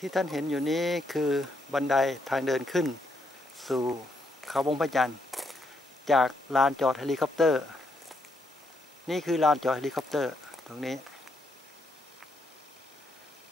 ที่ท่านเห็นอยู่นี้คือบันไดทางเดินขึ้น สู่เขาวงพระจันทร์ จากลานจอดเฮลิคอปเตอร์ นี่คือลานจอดเฮลิคอปเตอร์ตรงนี้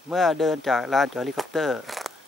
เมื่อเดินจากลานจอดเฮลิคอปเตอร์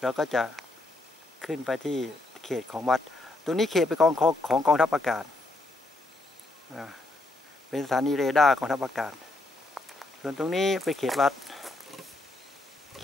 เราก็จะขึ้นไปที่เขตของวัด ตรงนี้เขตเป็นกองของกองทัพอากาศ เป็นสถานีเรดาร์กองทัพอากาศ ส่วนตรงนี้เป็นเขตวัด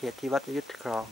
ขตที่วัดจะยึดครอง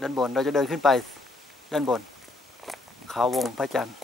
ด้านบนเราจะเดินขึ้นไป ด้านบน เขาวงพระจันทร์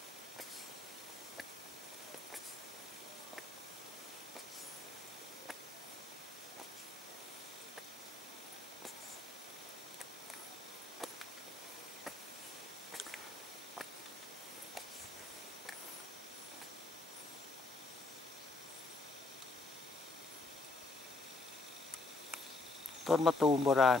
ต้นมะตูมโบราณ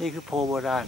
นี่คือโพโบราณ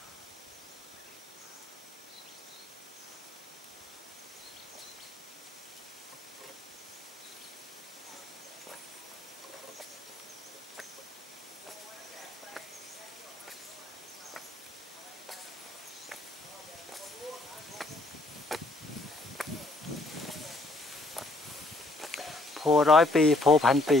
พร้อยปี โพพันปี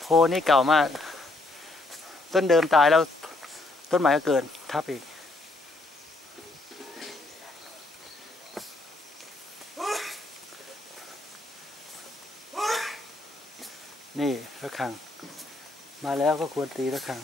โพนี่เก่ามาก ต้นเดิมตายแล้วต้นใหม่ก็เกิดทับอีกนี่ระฆัง มาแล้วก็ควรตีระฆัง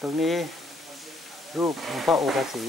ตรงนี้รูปหลวงพ่อโอภาสี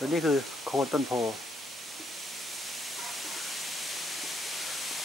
ตัวนี้คือโคนต้นโพ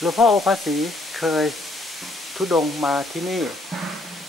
หลวงพ่อโอภาสีเคยทุดงมาที่นี่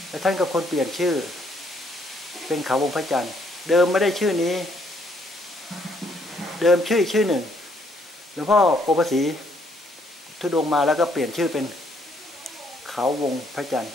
แต่ท่านกับคนเปลี่ยนชื่อ เป็นเขาวงพระจันทร์ เดิมไม่ได้ชื่อนี้ เดิมชื่ออีกชื่อหนึ่งหลวงพ่อโอภาสีทุดงมาแล้วก็เปลี่ยนชื่อเป็นเขาวงพระจันทร์